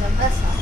members vessel.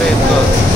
parede toda.